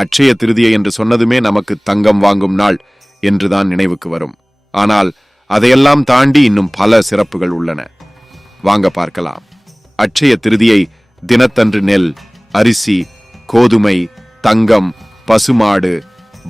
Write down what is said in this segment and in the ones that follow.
அட்சய திருதியை என்று சொன்னதுமே நமக்கு தங்கம் வாங்கும் நாள் என்றுதான் நினைவுக்கு வரும். ஆனால் அதையெல்லாம் தாண்டி இன்னும் பல சிறப்புகள் உள்ளன. வாங்க பார்க்கலாம். அட்சய திருதியை தினத்தன்று நெல் அரிசி கோதுமை தங்கம் பசுமாடு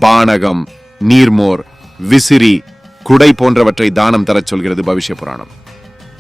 பானகம் நீர்மோர் விசிறி குடை போன்றவற்றை தானம் தரச் சொல்கிறது பவிஷ்ய புராணம்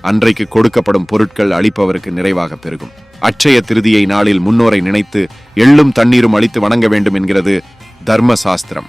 அன்றைக்கு கொடுக்கப்படும் பொருட்கள் அளிப்பவருக்கு நிறைவாக பெருகும். அட்சய திருதியை நாளில் முன்னோரை நினைத்து எள்ளும் தண்ணீரும் அளித்து வணங்க வேண்டும் என்கிறது தர்ம சாஸ்திரம்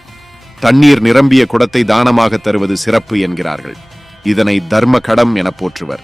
தண்ணீர் நிரம்பிய குடத்தை தானமாக தருவது சிறப்பு என்கிறார்கள். இதனை தர்ம கடம் என போற்றுவர்.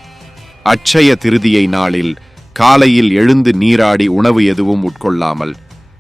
அட்சய திருதியை நாளில் காலையில் எழுந்து நீராடி உணவு எதுவும் உட்கொள்ளாமல்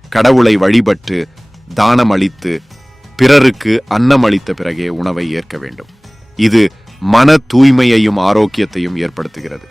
கடவுளை வழிபட்டு தானம் அளித்து பிறருக்கு அன்னம் அளித்த பிறகே உணவை ஏற்க வேண்டும். இது மன தூய்மையையும் ஆரோக்கியத்தையும் ஏற்படுத்துகிறது.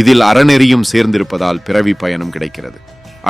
இதில் அறநெறியும் சேர்ந்திருப்பதால் பிறவி பயணம் கிடைக்கிறது.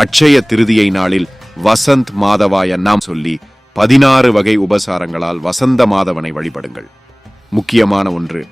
அட்சய திருதியை நாளில் வசந்த் மாதவாய நாம் சொல்லி பதினாறு வகை உபசாரங்களால் வசந்த மாதவனை வழிபடுங்கள். முக்கியமான ஒன்று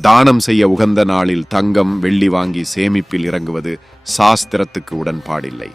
தானம் செய்ய உகந்த நாளில் தங்கம் வெள்ளி வாங்கி சேமிப்பில் இறங்குவது சாஸ்திரத்துக்கு உடன்பாடில்லை.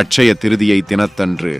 அட்சய திருதியை தினத்தன்று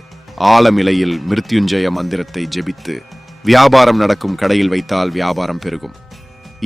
ஆழமிலையில் மிருத்யுஞ்சய மந்திரத்தை ஜெபித்து வியாபாரம் நடக்கும் கடையில் வைத்தால் வியாபாரம் பெருகும்.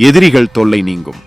எதிரிகள் தொல்லை நீங்கும்.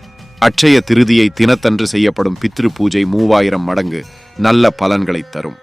அட்சய திருதியை தினத்தன்று செய்யப்படும் பித்ரு பூஜை மூவாயிரம் மடங்கு நல்ல பலன்களை தரும்.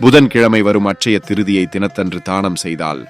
புதன்கிழமை வரும் அட்சய திருதியை தினத்தன்று தானம் செய்தால்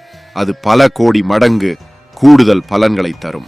அது பல கோடி மடங்கு கூடுதல் பலன்களை தரும்.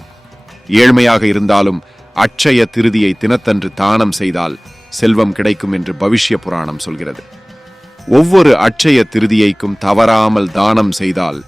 ஏழ்மையாக இருந்தாலும் அட்சய திருதியை தினத்தன்று தானம் செய்தால் செல்வம் கிடைக்கும் என்று பவிஷ்ய புராணம் சொல்கிறது. ஒவ்வொரு அட்சய திருதியைக்கும் தவறாமல் தானம் செய்தால்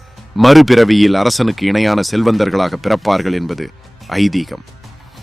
மறுபிறவியில் அரசனுக்கு இணையான செல்வந்தர்களாக பிறப்பார்கள் என்பது ஐதீகம்.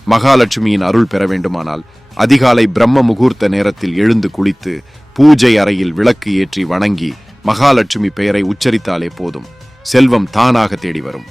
மகாலட்சுமியின் அருள் பெற வேண்டுமானால் அதிகாலை பிரம்ம முகூர்த்த நேரத்தில் எழுந்து குளித்து பூஜை அறையில் விளக்கு ஏற்றி வணங்கி மகாலட்சுமி பெயரை உச்சரித்தாலே போதும். செல்வம் தானாக தேடி வரும்.